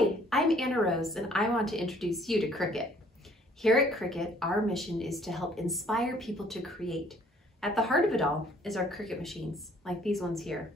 Hi, I'm Anna Rose and I want to introduce you to Cricut. Here at Cricut, our mission is to help inspire people to create. At the heart of it all is our Cricut machines, like these ones here.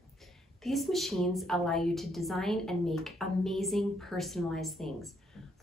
These machines allow you to design and make amazing personalized things,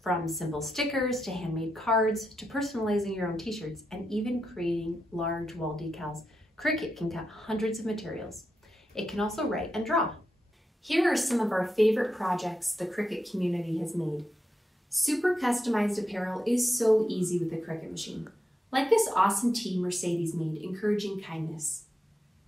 from simple stickers to handmade cards to personalizing your own t-shirts and even creating large wall decals. Cricut can cut hundreds of materials. It can also write and draw. Here are some of our favorite projects the Cricut community has made. Super customized apparel is so easy with the Cricut machine. Like this awesome tee Mercedes made, encouraging kindness.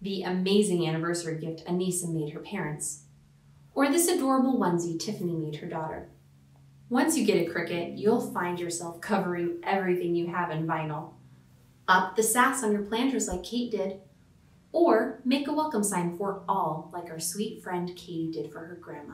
The amazing anniversary gift Anissa made her parents. Or this adorable onesie Tiffany made her daughter. Once you get a Cricut, you'll find yourself covering everything you have in vinyl. Up the sass on your planters like Kate did, or make a welcome sign for all like our sweet friend Katie did for her grandma.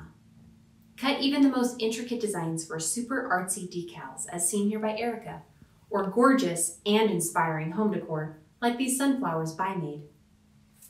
Cut even the most intricate designs for super artsy decals as seen here by Erica, or gorgeous and inspiring home decor like these sunflowers by Made.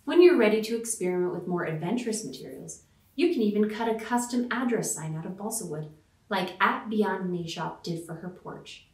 When you're ready to experiment with more adventurous materials, you can even cut a custom address sign out of balsa wood, like at Beyond May Shop did for her porch.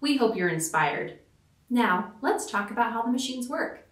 We hope you're inspired. Now, let's talk about how the machines work.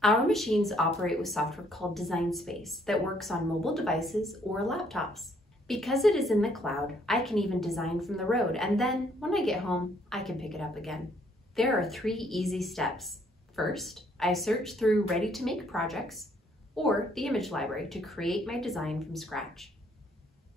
Our machines operate with software called Design Space that works on mobile devices or laptops. Because it is in the cloud, I can even design from the road and then when I get home, I can pick it up again. There are three easy steps. First, I search through ready to make projects or the image library to create my design from scratch.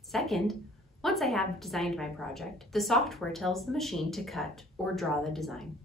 Second, once I have designed my project, the software tells the machine to cut or draw the design.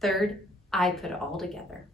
Third, I put it all together.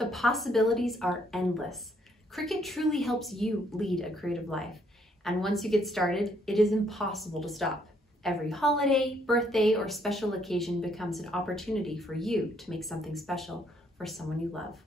The possibilities are endless. Cricut truly helps you lead a creative life. And once you get started, it is impossible to stop. Every holiday, birthday, or special occasion becomes an opportunity for you to make something special for someone you love.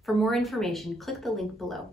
For more information, click the link below.